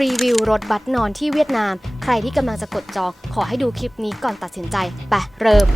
รีวิวรถบัสนอนที่เวียดนาม ใครที่กำลังจะกดจอง ขอให้ดูคลิปนี้ก่อนตัดสินใจ ไป เริ่ม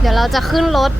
เดี๋ยวเราจะขึ้นรถ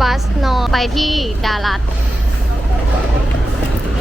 บัสนอนไปที่ดารัต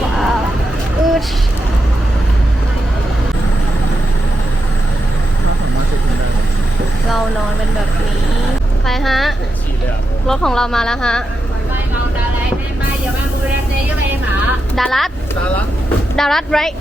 ว้าวอืดเรานอนเป็นแบบนี้ ไปฮะ รถของเรามาแล้วฮะ ดารัตดารัตดารัต right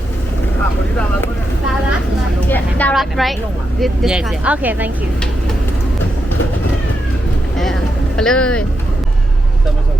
ถามคนที่ดารัตปะเนี่ยดารัต yeah, ดารัต right This- this Yes, car. yes. okay thank you เออไปเลยแต่ไม่ใช่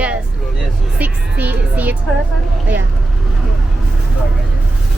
yes yes six seat seat person yeah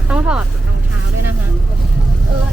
ต้องถอดรองเท้าด้วยนะคะเออ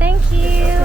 thank you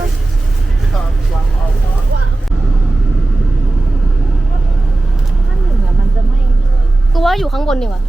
กูว่าอยู่ข้างบนดีกว่า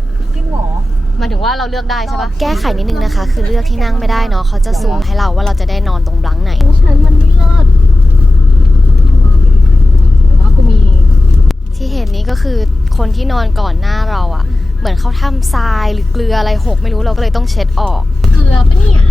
ายถึงว่าเราเลือกได้ใช่ปะแก้ไขนิดนึงนะคะ คือเลือกที่นั่งไม่ได้เนาะเขาจะซูมให้เราว่าเราจะได้นอนตรงบลังก์ไหน ฉันมันไม่เลิศว่ากูมีที่เห็นนี้ก็คือคนที่นอนก่อนหน้าเราอะเหมือนเขาทำทรายหรือเกลืออะไรหกไม่รู้เราก็เลยต้องเช็ดออก เกลือปะเนี่ย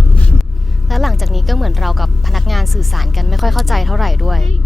แล้วหลังจากนี้ก็เหมือนเรากับพนักงานสื่อสารกันไม่ค่อยเข้าใจเท่าไหร่ด้วย Hey, you you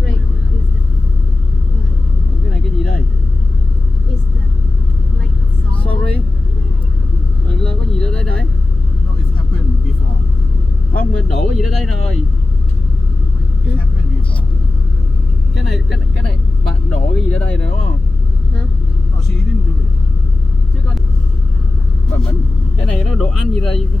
này nó đồ ăn gì đây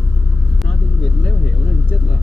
nói tiếng việt nếu mà hiểu nó thì chết rồi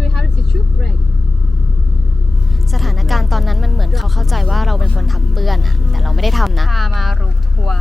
you have the tissue right สถานการณ์ตอนนั้นมันเหมือนเขาเข้าใจว่าเราเป็นคนทำเปื้อนอะแต่เราไม่ได้ทำนะ พามารูปทัวร์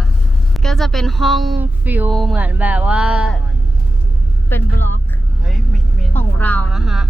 ก็จะเป็นห้องฟิลเหมือนแบบว่าเป็นบล็อก Hey, me, me. ของเรานะคะ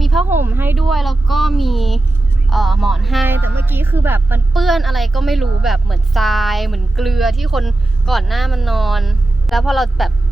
มีผ้าห่มให้ด้วยแล้วก็มีเอ่อหมอนให้แต่เมื่อกี้คือแบบมันเปื้อนอะไรก็ไม่รู้แบบเหมือนทรายเหมือนเกลือที่คนก่อนหน้ามันนอน แล้วพอเราแบบ Cab.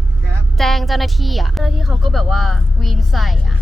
แจ้งเจ้าหน้าที่อะ เจ้าหน้าที่เขาก็แบบว่าวีนใส่อะ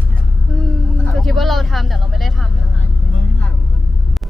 อืมเราคิดว่าเราทำแต่เราไม่ได้ทำนะคะ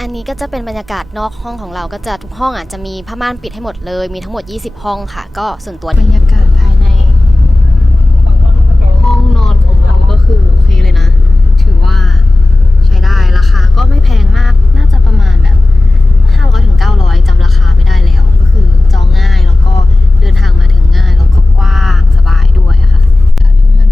อันนี้ก็จะเป็นบรรยากาศนอกห้องของเราก็จะทุกห้องอะจะมีผ้าม่านปิดให้หมดเลย มีทั้งหมด 20 ห้องค่ะ ก็ส่วนตัวบ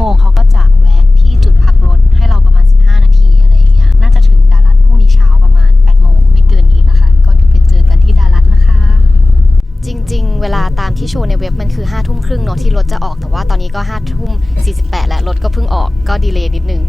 โมงเขาก็จะแวะที่จุดพักรถให้เราประมาณ 15 นาทีอะไรอย่างเงี้ย น่าจะถึงดารัตพรุ่งนี้เช้าประมาณ 8 โมงไม่เกินนี้นะคะ ก็เดี๋ยวไปเจอกันที่ดารัตนะคะ จริง ๆ เวลาตามที่โชว์ในเว็บมันคือ5้าทุ่มครึ่งเนาะที่รถจะออก แต่ว่าตอนนี้ก็5้าทุ่ม48 แล้วรถก็เพิ่งออกก็ดีเลย์นิดนึง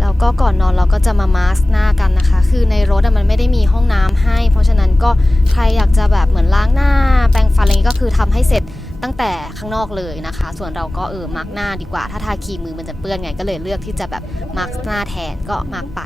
แล้วก็ก่อนนอนเราก็จะมามาสก์หน้ากันนะคะ คือในรถมันไม่ได้มีห้องน้ำให้ เพราะฉะนั้นก็ใครอยากจะแบบเหมือนล้างหน้า แปรงฟันอะไรนี้ก็คือทำให้เสร็จ ตั้งแต่ข้างนอกเลยนะคะ ส่วนเราก็เออมาร์กหน้าดีกว่า ถ้าทาครีมมือมันจะเปื้อนไงก็เลยเลือกที่จะแบบมาร์กหน้าแทนก็มาร์กไป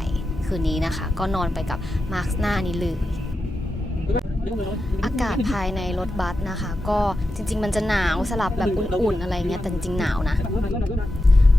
คืนนี้นะคะ ก็นอนไปกับมาร์กหน้านี้เลยอากาศภายในรถบัสนะคะ ก็จริง ๆ มันจะหนาวสลับแบบอุ่นๆอะไรเงี้ยแต่จริงๆหนาวนะ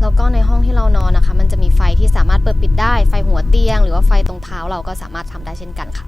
แล้วก็ในห้องที่เรานอนนะคะ มันจะมีไฟที่สามารถเปิดปิดได้ไฟหัวเตียง หรือว่าไฟตรงเท้าเราก็สามารถทำได้เช่นกันค่ะ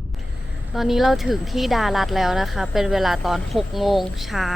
ตอนนี้เราถึงที่ดารัดแล้วนะคะ เป็นเวลาตอน6โมงเช้า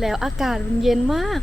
แล้วอากาศมันเย็นมาก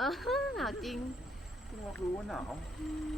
อ่าฮะหนาวจริงรู้ว่าหนาว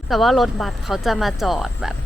แต่ว่ารถบัสเขาจะมาจอดแบบ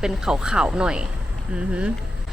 เป็นเขาๆหน่อย อือหือ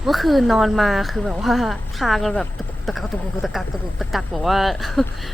เมื่อคืนนอนมาคือแบบว่าทางมันแบบตะกักตะกุกตะกักตะกุกตะกักบอกว่า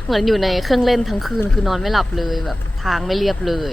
เหมือนอยู่ในเครื่องเล่นทั้งคืนคือนอนไม่หลับเลยแบบทางไม่เรียบเลย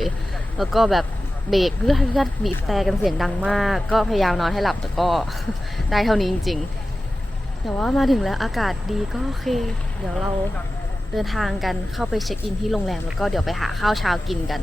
แล้วก็แบบเบรกเลือดเลือดบีบแต่กันเสียงดังมาก ก็พยายามนอนให้หลับแต่ก็ได้เท่านี้จริง ๆ แต่ว่ามาถึงแล้วอากาศดีก็โอเค เดี๋ยวเราเดินทางกันเข้าไปเช็คอินที่โรงแรมแล้วก็เดี๋ยวไปหาข้าวเช้ากินกัน